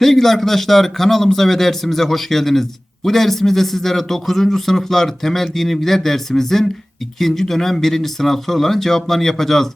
Sevgili arkadaşlar kanalımıza ve dersimize hoş geldiniz. Bu dersimizde sizlere 9. sınıflar temel dini bilgiler dersimizin 2. dönem 1. sınav sorularının cevaplarını yapacağız.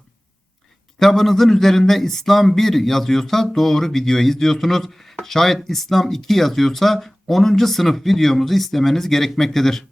Kitabınızın üzerinde İslam 1 yazıyorsa doğru videoyu izliyorsunuz. Şayet İslam 2 yazıyorsa 10. sınıf videomuzu istemeniz gerekmektedir.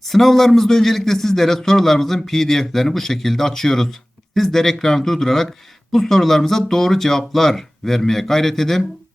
Sınavlarımızda öncelikle sizlere sorularımızın pdf'lerini bu şekilde açıyoruz. Sizler ekranı durdurarak bu sorularımıza doğru cevaplar vermeye gayret edin.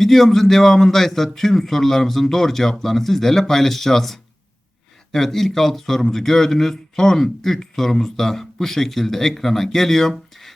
Videomuzun devamında ise tüm sorularımızın doğru cevaplarını sizlerle paylaşacağız. Evet ilk 6 sorumuzu gördünüz. Son 3 sorumuz da bu şekilde ekrana geliyor.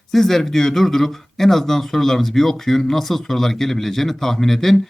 Sizler videoyu durdurup en azından sorularımızı bir okuyun. Nasıl sorular gelebileceğini tahmin edin.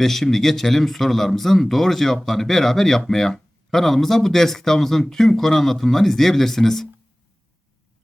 Ve şimdi geçelim sorularımızın doğru cevaplarını beraber yapmaya. Kanalımıza bu ders kitabımızın tüm konu anlatımlarını izleyebilirsiniz.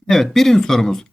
Evet birinci sorumuz.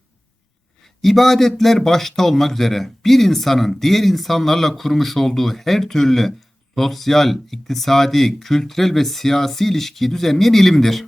İbadetler başta olmak üzere bir insanın diğer insanlarla kurmuş olduğu her türlü sosyal, iktisadi, kültürel ve siyasi ilişkiyi düzenleyen ilimdir.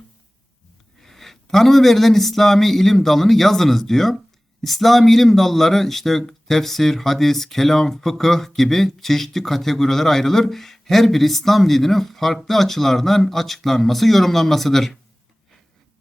Tanımı verilen İslami ilim dalını yazınız diyor. İslami ilim dalları işte tefsir, hadis, kelam, fıkıh gibi çeşitli kategorilere ayrılır. Her bir İslam dininin farklı açılardan açıklanması, yorumlanmasıdır.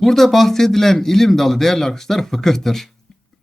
Burada bahsedilen ilim dalı değerli arkadaşlar fıkıhtır.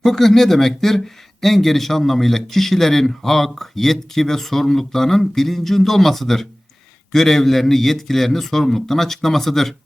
Fıkıh ne demektir? En geniş anlamıyla kişilerin hak, yetki ve sorumluluklarının bilincinde olmasıdır. Görevlerini, yetkilerini, sorumluluklarını açıklamasıdır.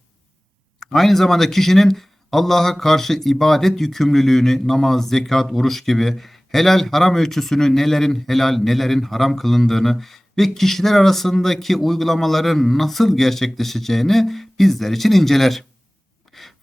Aynı zamanda kişinin Allah'a karşı ibadet yükümlülüğünü, namaz, zekat, oruç gibi helal haram ölçüsünü nelerin helal, nelerin haram kılındığını ve kişiler arasındaki uygulamaların nasıl gerçekleşeceğini bizler için inceler.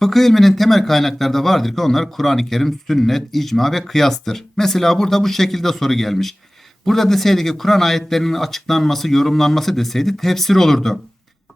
Fıkıh ilminin temel kaynakları da vardır ki onlar Kur'an-ı Kerim, sünnet, icma ve kıyastır. Mesela burada bu şekilde soru gelmiş. Burada deseydi ki Kur'an ayetlerinin açıklanması, yorumlanması deseydi tefsir olurdu.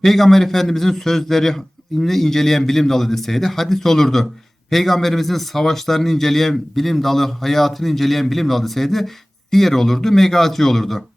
Peygamber Efendimizin sözleri inceleyen bilim dalı deseydi hadis olurdu. Peygamberimizin savaşlarını inceleyen bilim dalı, hayatını inceleyen bilim dalı deseydi siyer olurdu, megazi olurdu.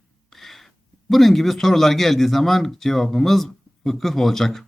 Bunun gibi sorular geldiği zaman cevabımız fıkıh olacak.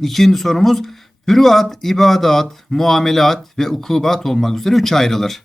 İkinci sorumuz Füruat, ibadat, muamelat ve ukubat olmak üzere üç ayrılır.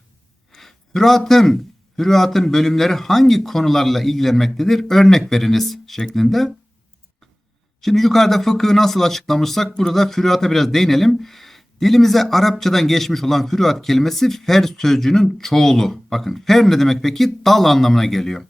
Füruatın, füruatın bölümleri hangi konularla ilgilenmektedir? Örnek veriniz şeklinde. Şimdi yukarıda fıkıhı nasıl açıklamışsak burada füruata biraz değinelim. Dilimize Arapçadan geçmiş olan füruat kelimesi fer sözcüğünün çoğulu. Bakın fer ne demek peki? Dal anlamına geliyor.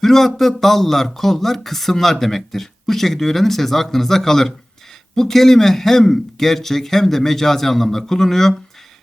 Füruatta dallar, kollar, kısımlar demektir. Bu şekilde öğrenirseniz aklınızda kalır. Bu kelime hem gerçek hem de mecazi anlamda kullanılıyor.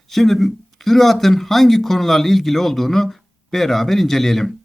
Şimdi füruatın hangi konularla ilgili olduğunu beraber inceleyelim.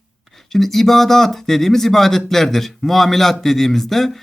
Şimdi ibadat dediğimiz ibadetlerdir. Muamelat dediğimizde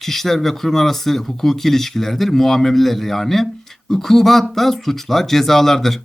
kişiler ve kurum arası hukuki ilişkilerdir. Muameleler yani. Ukubat da suçlar, cezalardır.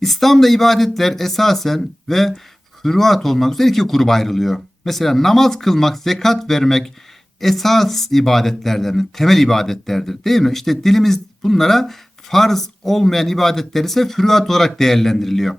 İslam'da ibadetler esasen ve füruat olmak üzere iki gruba ayrılıyor. Mesela namaz kılmak, zekat vermek, esas ibadetlerden, temel ibadetlerdir değil mi? İşte dilimiz bunlara farz olmayan ibadetler ise füruat olarak değerlendiriliyor.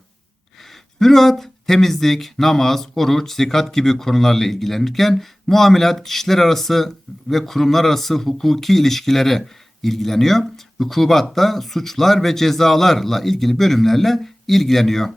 Füruat temizlik, namaz, oruç, zekat gibi konularla ilgilenirken muamelat kişiler arası ve kurumlar arası hukuki ilişkilere ilgileniyor. Hukubat da suçlar ve cezalarla ilgili bölümlerle ilgileniyor.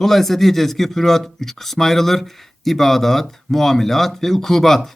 Dolayısıyla diyeceğiz ki füruat 3 kısma ayrılır. İbadat, muamelat ve hukubat.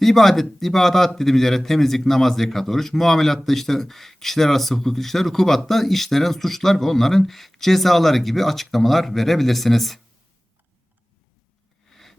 İbadet, ibadat dediğimiz yere temizlik, namaz, zekat, oruç. Muamelatta işte kişiler arası hukuk ilişkiler, hukubatta işlenen suçlar ve onların cezaları gibi açıklamalar verebilirsiniz.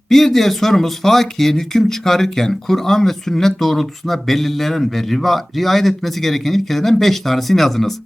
Bir diğer sorumuz fakihin hüküm çıkarırken Kur'an ve sünnet doğrultusunda belirlenen ve riva, riayet etmesi gereken ilkelerden 5 tanesini yazınız.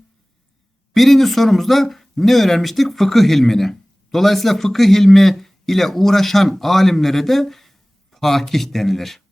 Birinci sorumuzda ne öğrenmiştik? Fıkıh ilmini. Dolayısıyla fıkıh ilmi ile uğraşan alimlere de fakih denilir.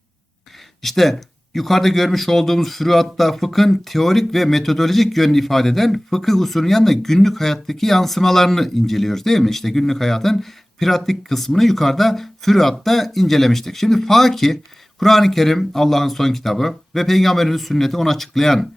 İşte yukarıda görmüş olduğumuz füruatta fıkhın teorik ve metodolojik yönünü ifade eden fıkıh usulünün yanında günlük hayattaki yansımalarını inceliyoruz değil mi? İşte günlük hayatın pratik kısmını yukarıda füruatta incelemiştik. Şimdi fakih Kur'an-ı Kerim Allah'ın son kitabı ve peygamberin sünneti onu açıklayan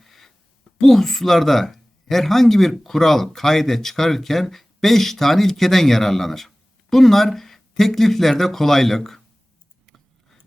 bu hususlarda herhangi bir kural, kaide çıkarırken 5 tane ilkeden yararlanır. Bunlar tekliflerde kolaylık.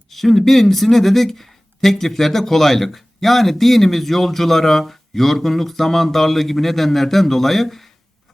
Şimdi birincisi ne dedik? Tekliflerde kolaylık. Yani dinimiz yolculara, yorgunluk, zaman darlığı gibi nedenlerden dolayı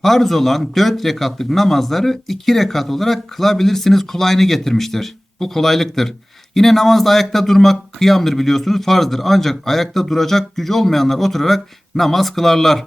farz olan 4 rekatlık namazları 2 rekat olarak kılabilirsiniz kolayını getirmiştir. Bu kolaylıktır. Yine namazda ayakta durmak kıyamdır biliyorsunuz farzdır. Ancak ayakta duracak gücü olmayanlar oturarak namaz kılarlar.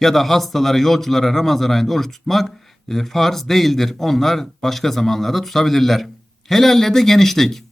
Ya da hastalara, yolculara Ramazan ayında oruç tutmak e, farz değildir. Onlar başka zamanlarda tutabilirler. Helallerde genişlik.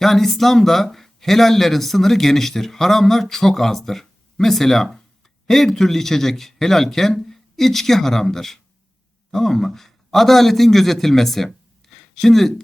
Yani İslam'da helallerin sınırı geniştir. Haramlar çok azdır. Mesela her türlü içecek helalken içki haramdır. Tamam mı? Adaletin gözetilmesi. Şimdi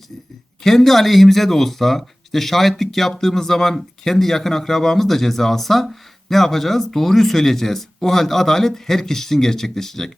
kendi aleyhimize de olsa işte şahitlik yaptığımız zaman kendi yakın akrabamız da ceza alsa ne yapacağız? Doğruyu söyleyeceğiz. O halde adalet her kişi için gerçekleşecek.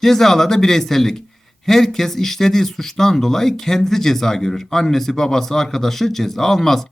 Cezalarda bireysellik. Herkes işlediği suçtan dolayı kendisi ceza görür. Annesi, babası, arkadaşı ceza almaz.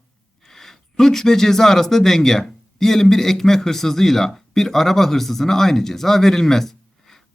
Suç ve ceza arasında denge. Diyelim bir ekmek hırsızlığıyla bir araba hırsızına aynı ceza verilmez.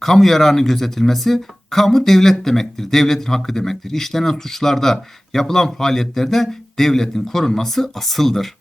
Kamu yararının gözetilmesi kamu devlet demektir. Devletin hakkı demektir. İşlenen suçlarda yapılan faaliyetlerde devletin korunması asıldır.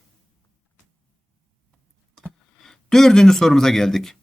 Dördüncü sorumuza geldik.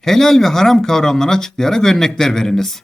Helal ve haram kavramlarını açıklayarak örnekler veriniz.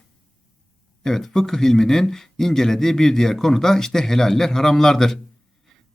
Evet fıkıh ilminin incelediği bir diğer konu da işte helaller haramlardır.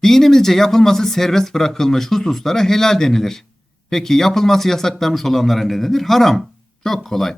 Dinimizce yapılması serbest bırakılmış hususlara helal denilir. Peki yapılması yasaklanmış olanlara ne denir? Haram. Çok kolay.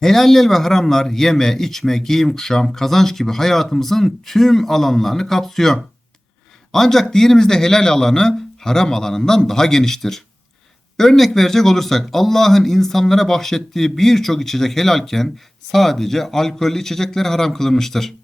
Helaller ve haramlar yeme, içme, giyim, kuşam, kazanç gibi hayatımızın tüm alanlarını kapsıyor. Ancak dinimizde helal alanı haram alanından daha geniştir. Örnek verecek olursak Allah'ın insanlara bahşettiği birçok içecek helalken sadece alkollü içecekler haram kılınmıştır.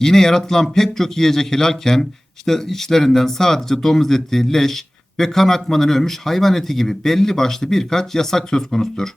Yine yaratılan pek çok yiyecek helalken işte içlerinden sadece domuz eti, leş ve kan akmadan ölmüş hayvan eti gibi belli başlı birkaç yasak söz konusudur.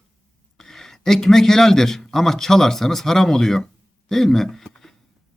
Ekmek helaldir ama çalarsanız haram oluyor. Değil mi?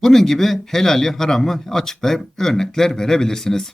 Bunun gibi helali haramı açıklayıp örnekler verebilirsiniz.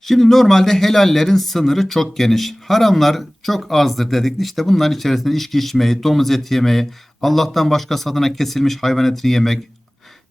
Şimdi normalde helallerin sınırı çok geniş. Haramlar çok azdır dedik. İşte bunların içerisinde içki içmeyi, domuz eti yemeyi, Allah'tan başka adına kesilmiş hayvan etini yemek.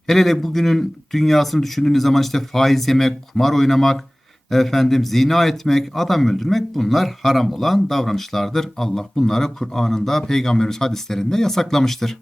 Hele hele bugünün dünyasını düşündüğünüz zaman işte faiz yemek, kumar oynamak, efendim zina etmek, adam öldürmek bunlar haram olan davranışlardır. Allah bunları Kur'an'ında, peygamberimiz hadislerinde yasaklamıştır.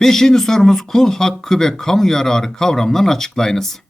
Beşinci sorumuz kul hakkı ve kamu yararı kavramlarını açıklayınız.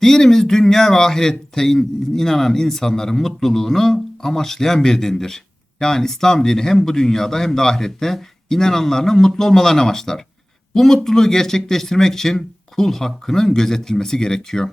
Dinimiz dünya ve ahirette in- inanan insanların mutluluğunu amaçlayan bir dindir. Yani İslam dini hem bu dünyada hem de ahirette inananların mutlu olmalarını amaçlar. Bu mutluluğu gerçekleştirmek için kul hakkının gözetilmesi gerekiyor.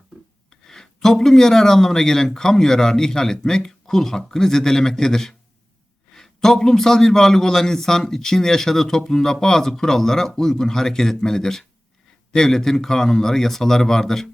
Toplum yararı anlamına gelen kamu yararını ihlal etmek kul hakkını zedelemektedir. Toplumsal bir varlık olan insan içinde yaşadığı toplumda bazı kurallara uygun hareket etmelidir. Devletin kanunları, yasaları vardır.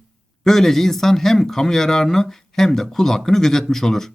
Böylece insan hem kamu yararını hem de kul hakkını gözetmiş olur.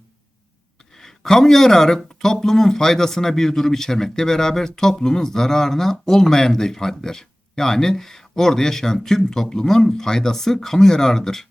Kamu yararı toplumun faydasına bir durum içermekle beraber toplumun zararına olmayan da ifade. Yani orada yaşayan tüm toplumun faydası kamu yararıdır.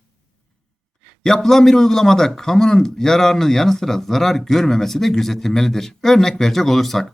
Yapılan bir uygulamada kamunun yararının yanı sıra zarar görmemesi de gözetilmelidir. Örnek verecek olursak,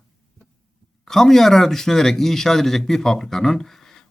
kamu yararı düşünülerek inşa edilecek bir fabrikanın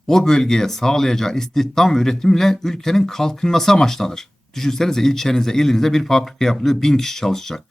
o bölgeye sağlayacağı istihdam ve üretimle ülkenin kalkınması amaçlanır. Düşünsenize ilçenize, ilinize bir fabrika yapılıyor, bin kişi çalışacak.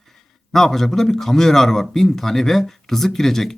Ne yapacak? Burada bir kamu yararı var. Bin tane ve rızık girecek.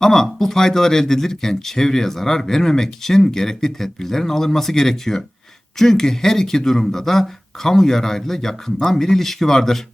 Ama bu faydalar elde edilirken çevreye zarar vermemek için gerekli tedbirlerin alınması gerekiyor. Çünkü her iki durumda da kamu yararıyla yakından bir ilişki vardır.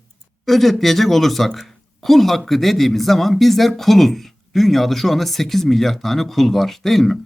Özetleyecek olursak kul hakkı dediğimiz zaman bizler kuluz. Dünyada şu anda 8 milyar tane kul var değil mi?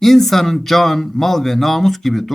İnsanın can, mal ve namus gibi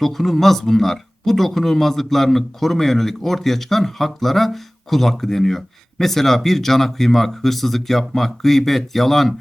dokunulmaz bunlar. Bu dokunulmazlıklarını korumaya yönelik ortaya çıkan haklara kul hakkı deniyor. Mesela bir cana kıymak, hırsızlık yapmak, gıybet, yalan,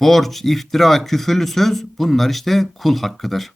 borç, iftira, küfürlü söz bunlar işte kul hakkıdır.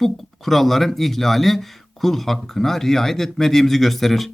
Bu kuralların ihlali kul hakkına riayet etmediğimizi gösterir.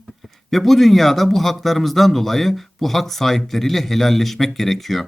Ve bu dünyada bu haklarımızdan dolayı bu hak sahipleriyle helalleşmek gerekiyor.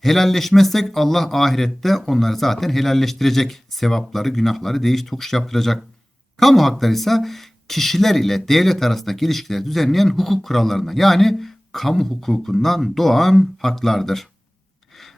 Helalleşmezsek Allah ahirette onları zaten helalleştirecek. Sevapları, günahları değiş tokuş yaptıracak. Kamu hakları ise kişiler ile devlet arasındaki ilişkileri düzenleyen hukuk kurallarına yani kamu hukukundan doğan haklardır.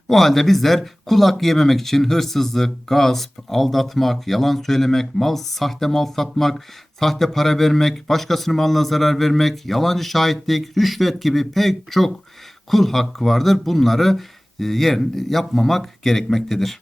O halde bizler kul hakkı yememek için hırsızlık, gasp, aldatmak, yalan söylemek, mal, sahte mal satmak, sahte para vermek, başkasının malına zarar vermek, yalancı şahitlik, rüşvet gibi pek çok kul hakkı vardır. Bunları e, yerin yapmamak gerekmektedir.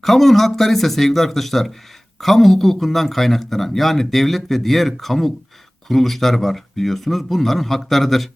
Kamunun hakları ise sevgili arkadaşlar kamu hukukundan kaynaklanan yani devlet ve diğer kamu kuruluşları var biliyorsunuz. Bunların haklarıdır.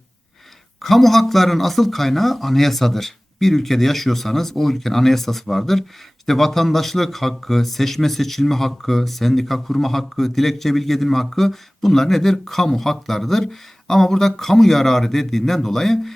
Kamu haklarının asıl kaynağı anayasadır. Bir ülkede yaşıyorsanız o ülkenin anayasası vardır. İşte vatandaşlık hakkı, seçme seçilme hakkı, sendika kurma hakkı, dilekçe bilgi edinme hakkı bunlar nedir? Kamu haklarıdır. Ama burada kamu yararı dediğinden dolayı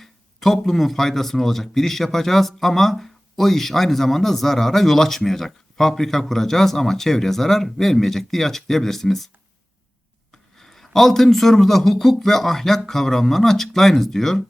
toplumun faydasına olacak bir iş yapacağız ama o iş aynı zamanda zarara yol açmayacak. Fabrika kuracağız ama çevreye zarar vermeyecek diye açıklayabilirsiniz. Altıncı sorumuzda hukuk ve ahlak kavramlarını açıklayınız diyor.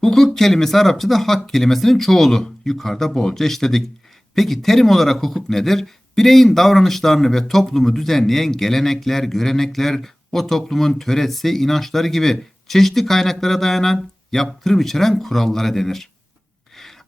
Hukuk kelimesi Arapçada hak kelimesinin çoğulu. Yukarıda bolca işledik. Peki terim olarak hukuk nedir? Bireyin davranışlarını ve toplumu düzenleyen gelenekler, görenekler, o toplumun töresi, inançları gibi çeşitli kaynaklara dayanan, yaptırım içeren kurallara denir.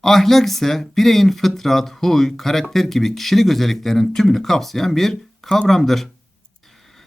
Ahlak ise bireyin fıtrat, huy, karakter gibi kişilik özelliklerinin tümünü kapsayan bir kavramdır.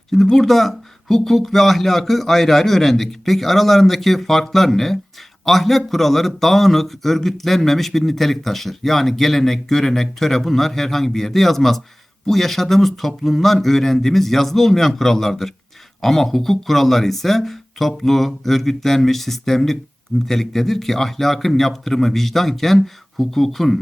Şimdi burada hukuk ve ahlakı ayrı ayrı öğrendik. Peki aralarındaki farklar ne? Ahlak kuralları dağınık, örgütlenmemiş bir nitelik taşır. Yani gelenek, görenek, töre bunlar herhangi bir yerde yazmaz. Bu yaşadığımız toplumdan öğrendiğimiz yazılı olmayan kurallardır. Ama hukuk kuralları ise toplu, örgütlenmiş, sistemli niteliktedir ki ahlakın yaptırımı vicdanken hukukun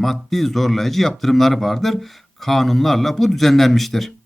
maddi zorlayıcı yaptırımları vardır. Kanunlarla bu düzenlenmiştir.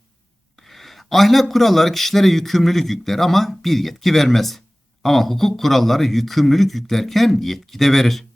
Ahlak kuralları kişilere yükümlülük yükler ama bir yetki vermez. Ama hukuk kuralları yükümlülük yüklerken yetki de verir.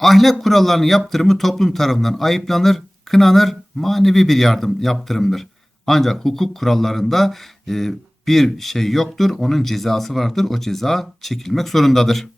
Ahlak kurallarının yaptırımı toplum tarafından ayıplanır, kınanır, manevi bir yardım yaptırımdır. Ancak hukuk kurallarında e, bir şey yoktur, onun cezası vardır. O ceza çekilmek zorundadır.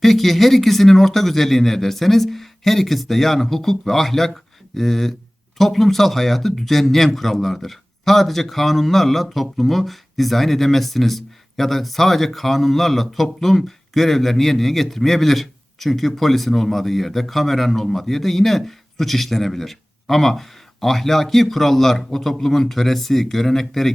Peki her ikisinin ortak özelliği ne derseniz her ikisi de yani hukuk ve ahlak e, toplumsal hayatı düzenleyen kurallardır. Sadece kanunlarla toplumu dizayn edemezsiniz ya da sadece kanunlarla toplum görevlerini yerine getirmeyebilir. Çünkü polisin olmadığı yerde, kameranın olmadığı yerde yine suç işlenebilir. Ama ahlaki kurallar o toplumun töresi, görenekleri,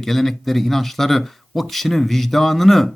gelenekleri, inançları o kişinin vicdanını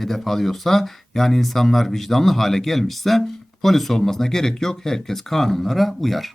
hedef alıyorsa yani insanlar vicdanlı hale gelmişse polis olmasına gerek yok. Herkes kanunlara uyar.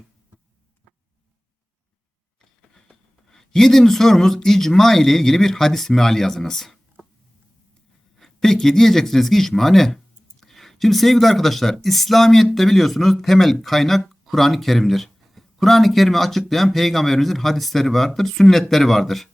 Yedinci sorumuz icma ile ilgili bir hadis meali yazınız. Peki diyeceksiniz ki icma ne? Şimdi sevgili arkadaşlar İslamiyet'te biliyorsunuz temel kaynak Kur'an-ı Kerim'dir. Kur'an-ı Kerim'i açıklayan peygamberimizin hadisleri vardır, sünnetleri vardır.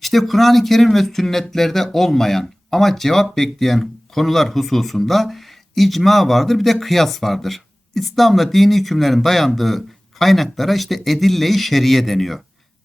İşte Kur'an-ı Kerim ve sünnetlerde olmayan ama cevap bekleyen konular hususunda icma vardır bir de kıyas vardır. İslam'da dini hükümlerin dayandığı kaynaklara işte edille-i şeriye deniyor.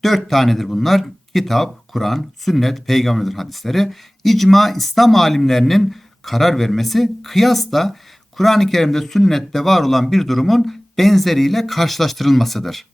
Dört tanedir bunlar. Kitap, Kur'an, sünnet, peygamberin hadisleri. İcma İslam alimlerinin karar vermesi. Kıyas da Kur'an-ı Kerim'de sünnette var olan bir durumun benzeriyle karşılaştırılmasıdır.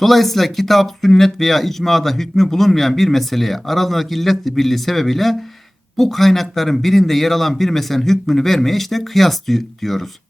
Dolayısıyla kitap, sünnet veya icmada hükmü bulunmayan bir meseleye aralarındaki illet birliği sebebiyle bu kaynakların birinde yer alan bir meselenin hükmünü vermeye işte kıyas diyoruz.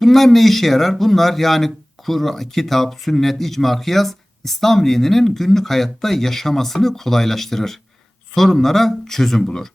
Bunlar ne işe yarar? Bunlar yani Kur, kitap, sünnet, icma, kıyas İslam dininin günlük hayatta yaşamasını kolaylaştırır. Sorunlara çözüm bulur.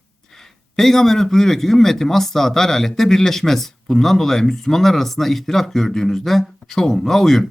Peygamberimiz buyuruyor ki ümmetim asla dalalette birleşmez. Bundan dolayı Müslümanlar arasında ihtilaf gördüğünüzde çoğunluğa uyun.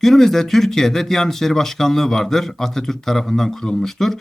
Günümüzde Türkiye'de Diyanet İşleri Başkanlığı vardır. Atatürk tarafından kurulmuştur.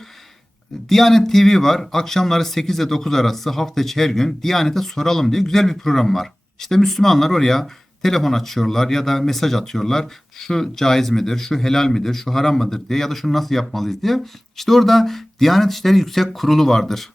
Diyanet TV var. Akşamları 8 ile 9 arası hafta içi her gün Diyanet'e soralım diye güzel bir program var. İşte Müslümanlar oraya telefon açıyorlar ya da mesaj atıyorlar. Şu caiz midir, şu helal midir, şu haram mıdır diye ya da şunu nasıl yapmalıyız diye. İşte orada Diyanet İşleri Yüksek Kurulu vardır.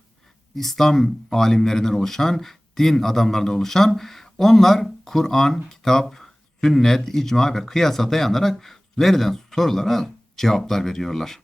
İslam alimlerinden oluşan, din adamlarından oluşan. Onlar Kur'an, kitap, sünnet, icma ve kıyasa dayanarak verilen sorulara cevaplar veriyorlar.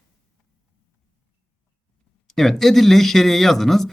Evet edille-i şeriye yazınız.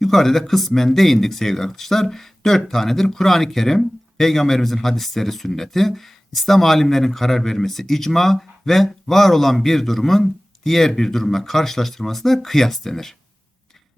Yukarıda da kısmen değindik sevgili arkadaşlar. Dört tanedir. Kur'an-ı Kerim, Peygamberimizin hadisleri sünneti, İslam alimlerinin karar vermesi icma ve var olan bir durumun diğer bir durumla karşılaştırması da kıyas denir.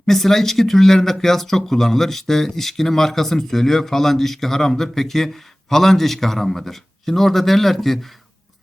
Mesela içki türlerinde kıyas çok kullanılır. İşte içkinin markasını söylüyor. Falanca içki haramdır. Peki falanca içki haram mıdır? Şimdi orada derler ki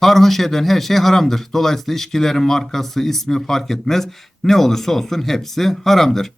Sarhoş eden her şey haramdır. Dolayısıyla içkilerin markası, ismi fark etmez. Ne olursa olsun hepsi haramdır.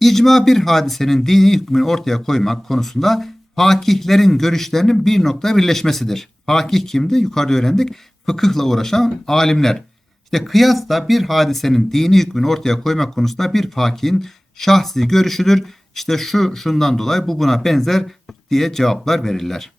İcma bir hadisenin dini hükmünü ortaya koymak konusunda fakihlerin görüşlerinin bir nokta birleşmesidir. Fakih kimdi? Yukarıda öğrendik. Fıkıhla uğraşan alimler. İşte kıyas da bir hadisenin dini hükmünü ortaya koymak konusunda bir fakihin şahsi görüşüdür. İşte şu şundan dolayı bu buna benzer diye cevaplar verirler.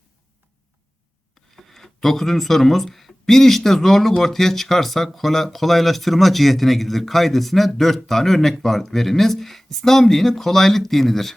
Dokuzuncu sorumuz. Bir işte zorluk ortaya çıkarsa kolay- kolaylaştırma cihetine gidilir. Kaidesine dört tane örnek var veriniz. İslam dini kolaylık dinidir.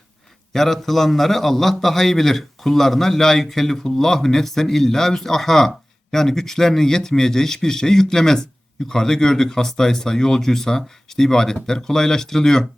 Yaratılanları Allah daha iyi bilir. Kullarına la yükellifullahu nefsen illa vüs'aha. Yani güçlerinin yetmeyeceği hiçbir şeyi yüklemez. Yukarıda gördük hastaysa, yolcuysa işte ibadetler kolaylaştırılıyor.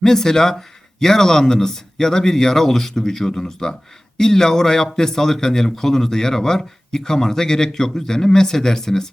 Mesela yaralandınız ya da bir yara oluştu vücudunuzda. İlla oraya abdest alırken diyelim kolunuzda yara var. Yıkamanıza gerek yok. Üzerine mesedersiniz.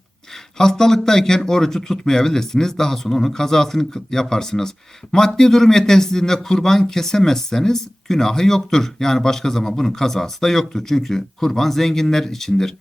Hastalıktayken orucu tutmayabilirsiniz. Daha sonra onun kazasını yaparsınız. Maddi durum yetersizliğinde kurban kesemezseniz günahı yoktur. Yani başka zaman bunun kazası da yoktur. Çünkü kurban zenginler içindir.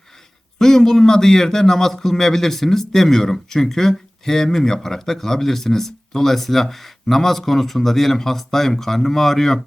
Suyun bulunmadığı yerde namaz kılmayabilirsiniz demiyorum. Çünkü teyemmüm yaparak da kılabilirsiniz. Dolayısıyla namaz konusunda diyelim hastayım, karnım ağrıyor,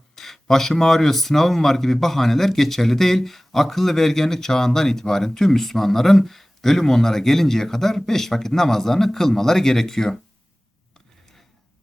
başım ağrıyor, sınavım var gibi bahaneler geçerli değil. Akıllı ve ergenlik çağından itibaren tüm Müslümanların ölüm onlara gelinceye kadar 5 vakit namazlarını kılmaları gerekiyor.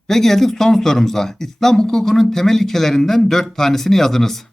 Ve geldik son sorumuza. İslam hukukunun temel ilkelerinden 4 tanesini yazınız.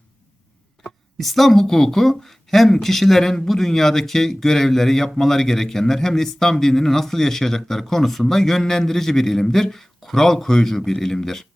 İslam hukuku hem kişilerin bu dünyadaki görevleri yapmaları gerekenler hem de İslam dinini nasıl yaşayacakları konusunda yönlendirici bir ilimdir. Kural koyucu bir ilimdir.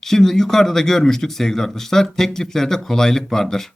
Şimdi yukarıda da görmüştük sevgili arkadaşlar. Tekliflerde kolaylık vardır.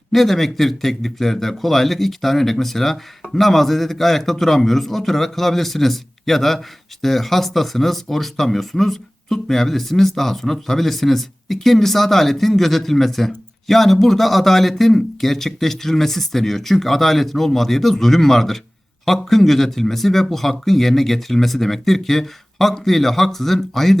Ne demektir tekliflerde kolaylık? İki tane örnek mesela namazda dedik ayakta duramıyoruz. Oturarak kılabilirsiniz. Ya da işte hastasınız, oruç tutamıyorsunuz. Tutmayabilirsiniz. Daha sonra tutabilirsiniz. İkincisi adaletin gözetilmesi. Yani burada adaletin gerçekleştirilmesi isteniyor. Çünkü adaletin olmadığı yerde zulüm vardır. Hakkın gözetilmesi ve bu hakkın yerine getirilmesi demektir ki haklı ile haksızın ayırt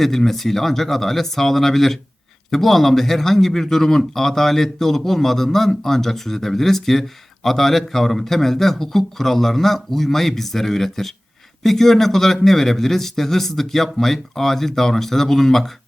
edilmesiyle ancak adalet sağlanabilir. İşte bu anlamda herhangi bir durumun adaletli olup olmadığından ancak söz edebiliriz ki adalet kavramı temelde hukuk kurallarına uymayı bizlere öğretir. Peki örnek olarak ne verebiliriz? İşte hırsızlık yapmayıp adil davranışlarda bulunmak.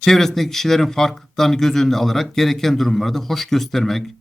Çevresindeki kişilerin farklılıklarını göz önüne alarak gereken durumlarda hoş göstermek,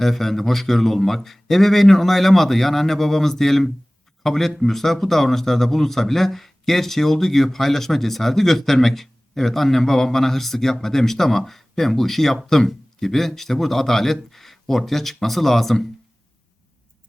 efendim hoşgörülü olmak, ebeveynin onaylamadığı yani anne babamız diyelim kabul etmiyorsa bu davranışlarda bulunsa bile gerçeği olduğu gibi paylaşma cesareti göstermek. Evet annem babam bana hırsızlık yapma demişti ama ben bu işi yaptım gibi işte burada adalet ortaya çıkması lazım.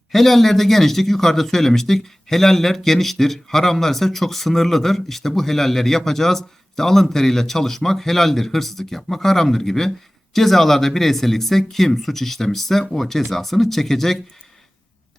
Helallerde genişlik yukarıda söylemiştik. Helaller geniştir. Haramlar ise çok sınırlıdır. İşte bu helalleri yapacağız. İşte alın teriyle çalışmak helaldir. Hırsızlık yapmak haramdır gibi. Cezalarda bireysellikse kim suç işlemişse o cezasını çekecek.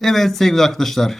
Evet sevgili arkadaşlar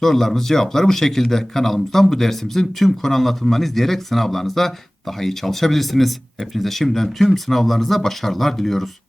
sorularımız cevapları bu şekilde kanalımızdan bu dersimizin tüm konu anlatımlarını izleyerek sınavlarınızda daha iyi çalışabilirsiniz. Hepinize şimdiden tüm sınavlarınıza başarılar diliyoruz.